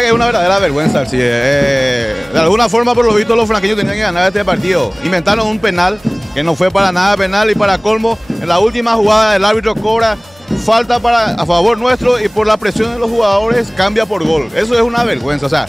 que es una verdadera vergüenza. Sí, eh, de alguna forma, por lo visto, los franqueños tenían que ganar este partido. Inventaron un penal que no fue para nada penal y para colmo, en la última jugada el árbitro cobra falta para, a favor nuestro y por la presión de los jugadores cambia por gol. Eso es una vergüenza. O sea,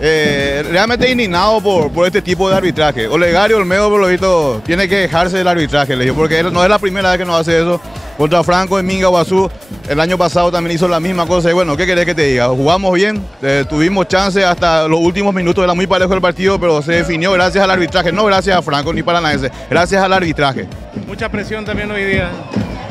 eh, realmente indignado por, por, este tipo de arbitraje. Olegario Olmedo, por lo visto, tiene que dejarse del arbitraje, porque no es la primera vez que nos hace eso. Contra Franco en Minga Guazú, el año pasado también hizo la misma cosa. Y bueno, ¿qué querés que te diga? Jugamos bien, eh, tuvimos chance hasta los últimos minutos, era muy parejo el partido, pero se definió gracias al arbitraje, no gracias a Franco ni para nadie, gracias al arbitraje. Mucha presión también hoy día.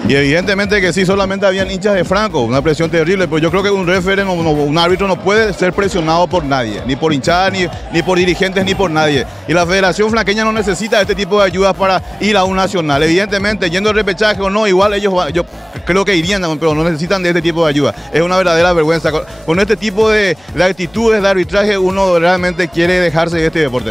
Y evidentemente que sí, solamente habían hinchas de Franco, una presión terrible, pero yo creo que un referee, un árbitro no puede ser presionado por nadie, ni por hinchadas, ni, ni por dirigentes, ni por nadie. Y la Federación Franqueña no necesita este tipo de ayudas para ir a un nacional. Evidentemente, yendo al repechaje o no, igual ellos, yo creo que irían, pero no necesitan de este tipo de ayuda. Es una verdadera vergüenza. Con, este tipo de, de actitudes de arbitraje uno realmente quiere dejarse de este deporte.